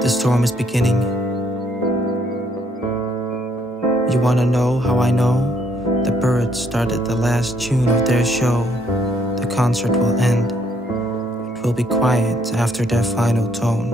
the storm is beginning. You wanna know how I know? The birds started the last tune of their show. The concert will end. It will be quiet after their final tone.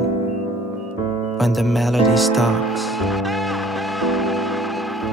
When the melody stops,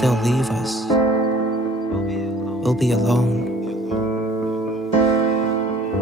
they'll leave us. We'll be alone.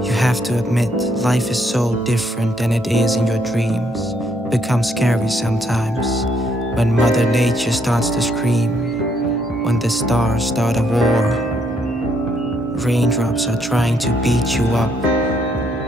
You have to admit, life is so different than it is in your dreams. Becomes scary sometimes when Mother Nature starts to scream when the stars start a war. Raindrops are trying to beat you up.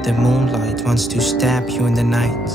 The moonlight wants to stab you in the night.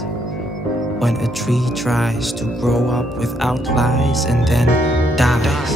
When a tree tries to grow up without lies and then dies.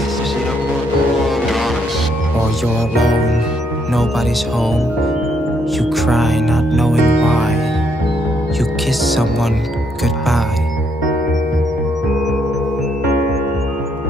Or you're alone, nobody's home. You cry not knowing why. You kiss someone goodbye.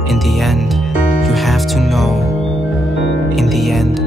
In the end, you have to know in the end,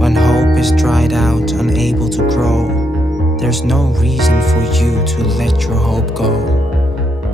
when hope is dried out, unable to grow, there's no reason for you to let your hope go.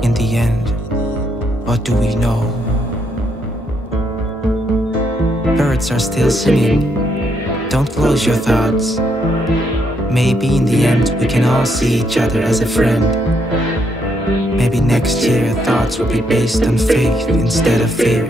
In the end, what do we know? Birds are still singing. Don't close your thoughts. Maybe in the end, we can all see each other as a friend. Maybe next year, thoughts will be based on faith instead of fear.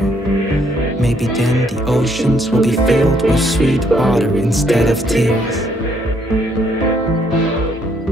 Maybe then the oceans will be filled with sweet water instead of tears.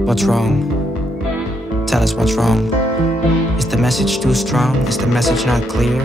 What's wrong? Tell us what's wrong. Is the message too strong? Is the message not clear?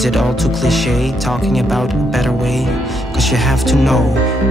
Is it all too cliche talking about a better way? Cause you have to know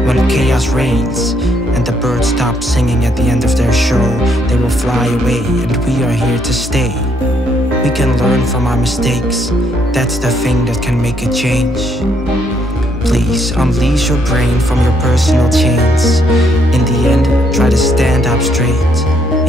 when chaos reigns and the birds stop singing at the end of their show, they will fly away and we are here to stay. We can learn from our mistakes. That's the thing that can make a change. Please unleash your brain from your personal chains. In the end, try to stand up straight.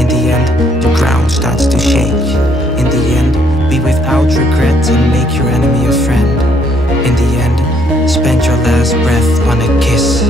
In the end, the ground starts to shake. In the end, be without regret and make your enemy a friend. In the end, spend your last breath on a kiss.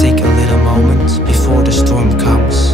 Take a little moment before the storm comes.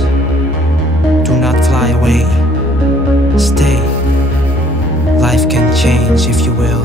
Do not fly away. Stay. Life can change if you will.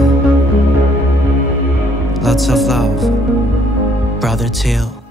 Lots of love, Brother Till.